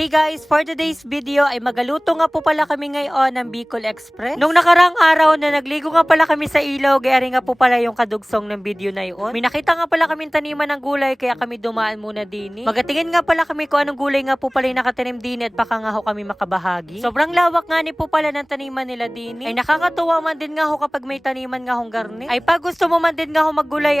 Hey guys, for today's video ay magaluto nga po pala kami ngayon ng Bicol Express. Nung nakarang araw na nagligo nga pala kami sa ilaw, gaya nga po pala yung kadugsong ng video na yun. May nakita nga pala kami taniman ng gulay kaya kami dumaan muna din. Magatingin nga pala kami kung anong gulay nga po pala yung nakatanim din at baka nga ho kami makabahagi. Sobrang lawak nga ni po pala ng taniman nila din. Ay nakakatuwa man din nga ho kapag may taniman nga hong garni. Ay pag gusto mo man din nga ho maggulay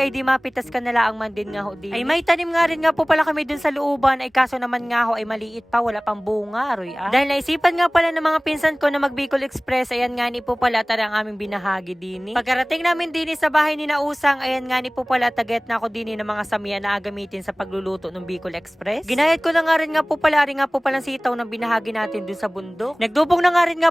ay di mapitas ka na lang man din nga ho din. Ay may tanim nga rin nga po pala kami dun sa looban ay kaso naman nga ho ay maliit pa wala pang bunga aroy ah. Dahil naisipan nga pala ng mga pinsan ko na mag Bicol Express ayan nga ni po pala tara ang aming binahagi din. Pagkarating namin din sa bahay ni Nausang ayan nga ni po pala taget na ako din ng mga samya na agamitin sa pagluluto ng Bicol Express. Ginayat ko na nga rin nga po pala rin nga po palang sitaw ng binahagi natin dun sa bundok. Nagdubong na nga rin nga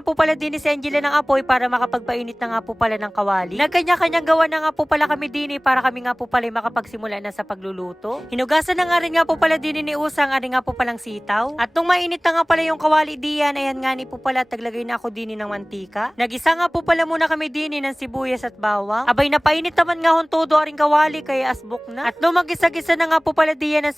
po pala din si Angela ng apoy para makapagpainit na nga po pala ng kawali. Nagkanya-kanyang gawa na nga po pala kami din para kami nga po pala makapagsimula na sa pagluluto. Hinugasan na nga rin nga po pala din ni Usang ari nga po palang sitaw. At nung mainit na nga pala yung kawali diyan, ayan nga ni po pala taglagay na ako din ng mantika. Nagisa nga po pala muna kami din ng sibuyas at bawang. Abay napainit naman nga hon todo aring kawali kaya asbok na. At nung magisa-gisa na nga po pala diyan ng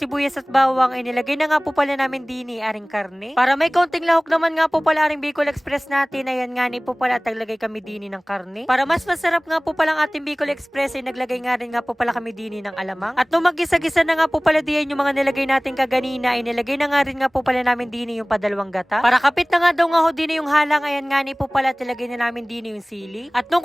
sibuyas at bawang, ay nilagay na nga po pala namin din aring karne. Para may kaunting lahok naman nga po pala aring Bicol Express natin, ayan nga ni po pala taglagay kami din ng karne. Para mas masarap nga po pala ang ating Bicol Express, ay naglagay nga rin nga po pala kami din ng alamang. At nung magisa-gisa na nga po pala diyan yung mga nilagay natin kaganina, ay nilagay na nga rin nga po pala namin din yung padalawang gata. Para kapit na nga daw nga ho din yung halang, ayan nga ni po pala tilagay na namin din yung sili. At nung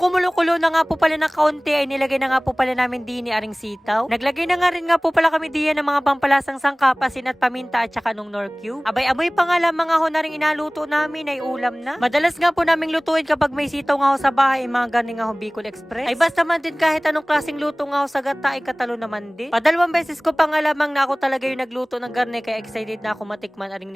kumulo-kulo na nga po pala ng kaunti, ay nilagay na nga po pala namin din aring sitaw. Naglagay na nga rin nga po pala kami diyan ng mga pampalasang sangkap, asin at paminta at saka nung nor cube. Abay, amoy pa nga lang mga ho na rin inaluto namin ay ulam na. Madalas nga po naming lutuin kapag may sitaw nga ho sa bahay, ay mga ganing nga ho Bicol Express. Ay basta man din kahit anong klaseng luto nga ho sa gata, ay katalo naman din. Padalawang beses ko pa nga lamang na ako talaga yung nagluto ng garne, kaya excited na ako matikman aring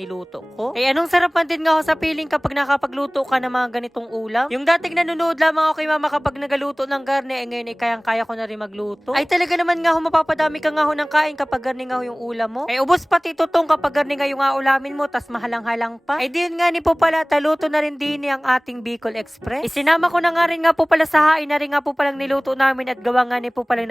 niluto ko. Ay anong sarap man din nga ho sa piling kapag nakapagluto ka ng mga ganitong ulam. Yung dating nanonood lamang ako kay mama kapag nagaluto ng garne, ay ngayon ay kayang-kaya ko na rin magluto. Ay talaga naman nga ho, mapapadami ka nga ho ng kain kapag garne nga ho yung ulam mo. Ay ubos pati tutong kapag garne nga yung nga ulamin mo, tas mahalang-halang pa. Ay din nga ni po pala, taluto na rin din ang ating Bicol Express. Isinama ko na nga rin nga po pala sa hain na rin nga po palang niluto namin at gawa nga ni po palang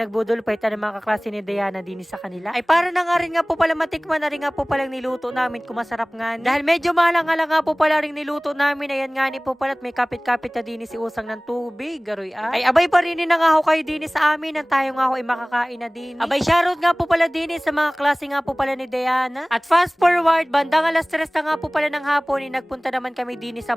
nagbudol pa ng mga kaklase ni Diana din sa kanila. Ay para na nga rin nga po pala matikman na rin nga po palang niluto namin kung masarap nga. ni. Dahil medyo mahalang-halang nga po pala rin niluto namin, ayan nga ni po pala at may kapit-kapit na din si Usang ng tubig, garoy ah. Ay abay pa rin na nga ho kayo din sa amin at tayo nga ho ay makakain na din. Abay shoutout nga po pala din sa mga klase nga po pala ni Diana. At fast forward, bandang alas 3 na nga po pala ng hapon, ni nagpunta naman kami din sa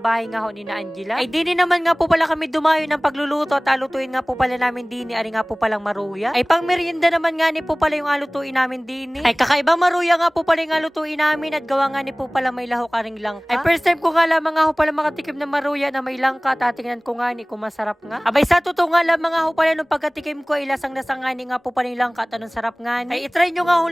bahay nga ho ni na Angela. Ay din naman nga po pala kami dumayo ng pagluluto at alutuin nga po pala namin din ari nga po palang maruya. Ay pang merienda naman nga ni po pala yung alutuin namin din. Ay kakaibang maruya nga po pala yung alutuin namin at gawa nga ni po pala may lahok aring langka. Ay first time ko nga lamang nga ho pala makatikim ng maruya na may langka at tingnan ko nga ni kung masarap nga. Abay sa totoo nga lamang nga ho pala nung pagkatikim ko ay lasang lasang nga ni nga po pala yung langka at anong sarap nga ni. Ay itry nyo nga ho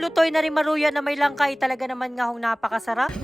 lutoy na rin maruya na may langka ay talaga naman nga ho napakasarap.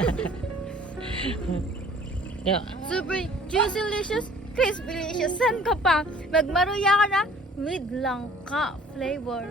Super juicy delicious, crispy delicious. San ka pa? Magmaruya ka na with langka flavor.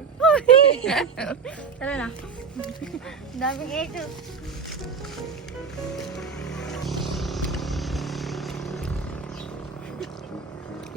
Tara na. Daming ito.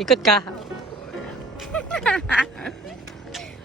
Ikot ka.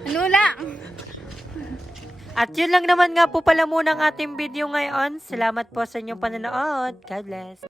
Ano lang? At yun lang naman nga po pala muna ang ating video ngayon. Salamat po sa inyong panonood. God bless.